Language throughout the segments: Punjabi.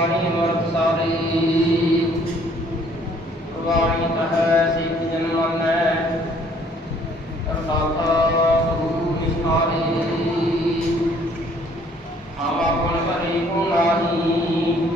ਵਾਰੀ ਵਾਣੀ ਕਹੈ ਸਿੱਖ ਜਨ ਮੰਨੈ। ਕਰਤਾਤਾ ਗੁਰੂ ਨਿਸ਼ਾਨੀ ਆਵਾ ਗੁਣ ਕਰੀ ਕੋ ਨਾਹੀ।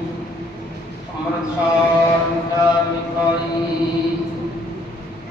ਅੰਮ੍ਰਿਤ ਸਾਰ ਮਿਠਾ ਮਿਠਾਈ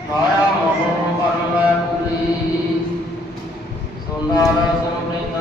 ਮਾਇਆ ਮੋਹ ਪਰਮ ਮੈਂ ਭੁਲੀ ਸੁਨਾਰ ਸਮ੍ਰਿਤ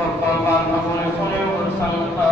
ਗੰਗਾਈ ਇਕੋ ਪੰਪਨ ਗੁਣ ਸੁਨੇ ਗੁਰ ਸੰਗਤਾ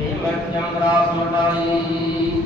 ਏ ਮਰਜਮ ਰਾਸ ਮਟਾਈ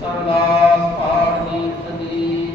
ਸਰਦਾਸ ਪਾੜ ਦੀਪ ਦੀ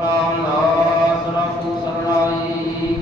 ਰਾਮ ਨਾਸ ਰਖੂ ਸਰਣਾਈ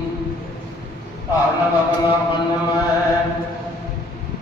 ਧਾਰਨ ਬਗਨਾ ਮਨ ਮੈਂ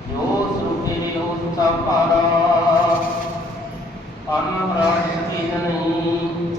ਜੋ ਸੁਖੀ ਹੋ ਸਭ ਭਾਰਾ ਅਨ ਪ੍ਰਾਣ ਸਤੀ ਨਹੀਂ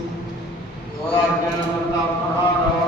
ਹੋਰਾ ਜਨਮ ਦਾ ਪਹਾੜਾ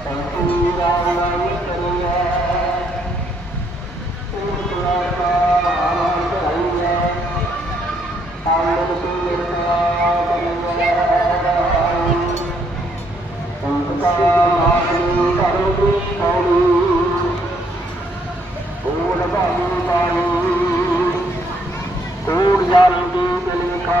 ਕੋੜ ਜਲ ਦੀ ਦਿਲਖਾ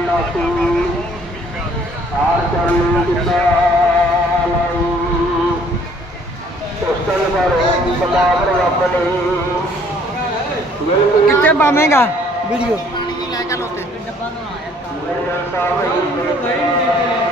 ਨਾਸੀ ਆਰ ਚਰਨ ਕਿਤਾ ਲਾਈ ਉਸਤਨ ਪਰ ਬਲਾਵਰ ਆਪਣੇ ਕਿੱਥੇ ਪਾਵੇਂਗਾ? ਵੀਡੀਓ। ਮੇਰੇ ਸਾਹਿਬ